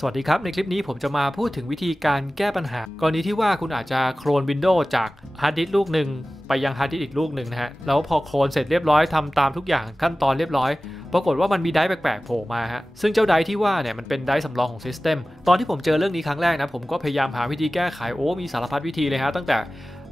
สวัสดีครับ ในคลิปนี้ผมจะมาพูดถึงวิธีการแก้ปัญหา กรณีที่ว่าคุณอาจจะโคลน Windows จากฮาร์ดดิสก์ลูกหนึ่งไปยังฮาร์ดดิสก์อีกลูกหนึ่งนะฮะ แล้วพอโคลนเสร็จเรียบร้อยทำตามทุกอย่างขั้นตอนเรียบร้อย ปรากฏว่ามันมี drive แปลกๆโผล่มาฮะ ซึ่งเจ้า drive ที่ว่าเนี่ยมันเป็น drive สำรองของ system ตอนที่ผมเจอเรื่องนี้ครั้งแรกนะผมก็พยายามหาวิธีแก้ไขโอ้มีสารพัดวิธีเลยฮะตั้งแต่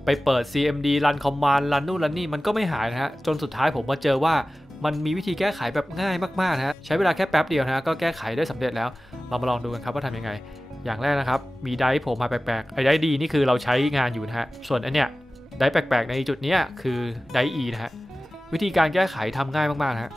ไปเปิด CMD run command run นู่น run นี่มันก็ไม่หายนะฮะจนสุดท้ายผมมาเจอว่า มันมีวิธีแก้ไขแบบง่ายมากๆนะฮะใช้เวลาแค่แป๊บเดียวนะฮะก็แก้ไขได้สำเร็จแล้ว เรามาลองดูกันครับว่าทำยังไง อย่างแรกนะครับ มี drive โผล่มาแปลกๆไอ้ drive D นี่คือเราใช้งานอยู่นะฮะส่วนอันเนี้ย drive แปลกๆ ในจุดเนี้ยคือไดร์ E นะฮะวิธีการแก้ไขทำง่ายมากๆนะฮะ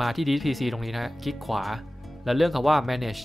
มาที่ This PC ตรงนี้นะฮะคลิกขวา แล้วเลือกคำว่า manage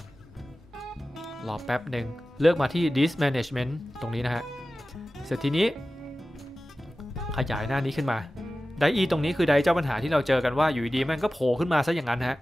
รอแป๊บหนึ่งเลือกมาที่ disk management ตรงนี้นะฮะเสร็จทีนี้ขยายหน้านี้ขึ้นมา ไดร์ E ตรงนี้คือไดเจ้าปัญหาที่เราเจอกันว่าอยู่ดีๆมันก็โผล่ขึ้นมาซะอย่างนั้นฮะ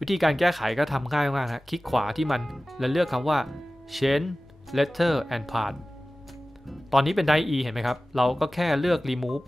วิธีการแก้ไขก็ทำง่ายมากนะคลิกขวาที่มันแล้วเลือกคำว่า change letter and path ตอนนี้เป็น die e เห็นไหมครับ เราก็แค่เลือก remove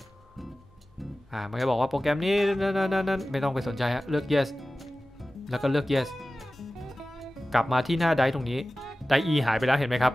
อ่ามันก็บอกว่าโปรแกรมนี้นั่นนั่นนั่นไม่ต้องไปสนใจฮะเลือก yes แล้วก็เลือก yes กลับมาที่หน้า die ตรงนี้ die e หายไปแล้วเห็นไหมครับ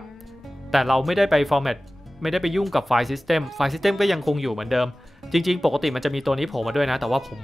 แต่เราไม่ได้ไป format ไม่ได้ไปยุ่งกับไฟล์ system ไฟล์ system ก็ยังคงอยู่เหมือนเดิม จริง ๆ ปกติมันจะมีตัวนี้โผล่มาด้วยนะ แต่ว่าผม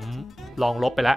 ลองลบไปแล้ว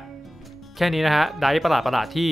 แค่นี้นะฮะไดร์ประหลาดประหลาดที่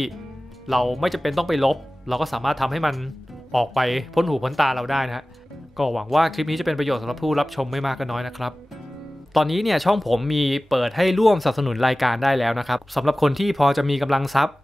เราไม่จำเป็นต้องไปลบ เราก็สามารถทำให้มันออกไปพ้นหูพ้นตาเราได้นะฮะก็หวังว่าคลิปนี้จะเป็นประโยชน์สำหรับผู้รับชมไม่มากก็น้อยนะครับตอนนี้เนี่ยช่องผมมีเปิดให้ร่วมสนับสนุนรายการได้แล้วนะครับสำหรับคนที่พอจะมีกำลังทรัพย์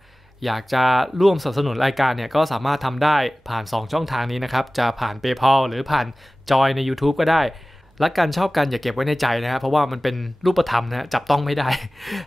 อยากจะร่วมสนับสนุนรายการเนี่ยก็สามารถทำได้ผ่าน 2 ช่องทางนี้นะครับ จะผ่าน PayPal หรือผ่านจอยใน YouTube ก็ได้รักกันชอบกันอย่าเก็บไว้ในใจนะฮะเพราะว่ามันเป็นรูปธรรมนะจับต้องไม่ได้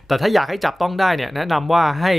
แต่ถ้าอยากให้จับต้องได้เนี่ยแนะนำว่าให้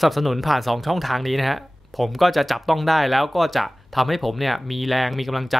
สนับสนุนผ่าน 2 ช่องทางนี้นะฮะผมก็จะจับต้องได้แล้วก็จะทำให้ผมเนี่ยมีแรงมีกำลังใจ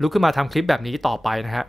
ลุกขึ้นมาทำคลิปแบบนี้ต่อไปนะฮะ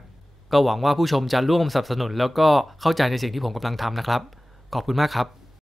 ก็หวังว่าผู้ชมจะร่วมสนับสนุน แล้วก็เข้าใจในสิ่งที่ผมกำลังทำนะครับ ขอบคุณมากครับ